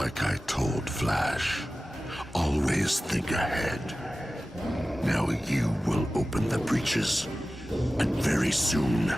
Like I told Flash, always think ahead. Now you will open the breaches, and very soon,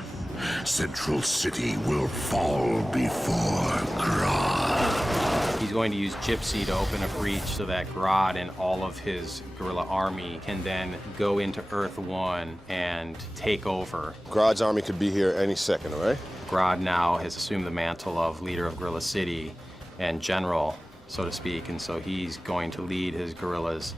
Central City will fall before Grodd. He's going to use Gypsy to open a breach so that Grodd and all of his guerrilla army can then go into Earth One and take over. Grodd's army could be here any second, all right? Grodd now has assumed the mantle of leader of Guerrilla City and general, so to speak, and so he's going to lead his guerrillas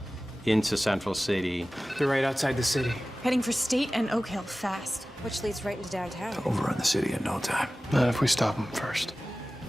into Central City. They're right outside the city. Heading for State and Oak Hill fast. Which leads right into downtown. Overrun the city in no time. Not if we stop them first.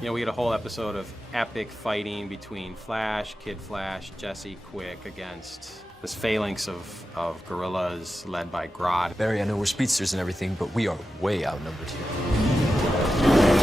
You know, we get a whole episode of epic fighting between Flash, Kid Flash, Jesse Quick against this phalanx of, of guerrillas led by Grodd. Barry, I know we're speedsters and everything, but we are way outnumbered here.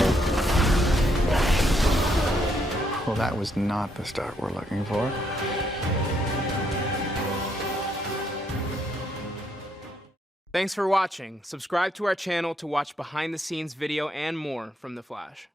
Well, that was not the start we're looking for. Thanks for watching. Subscribe to our channel to watch behind the scenes video and more from The Flash.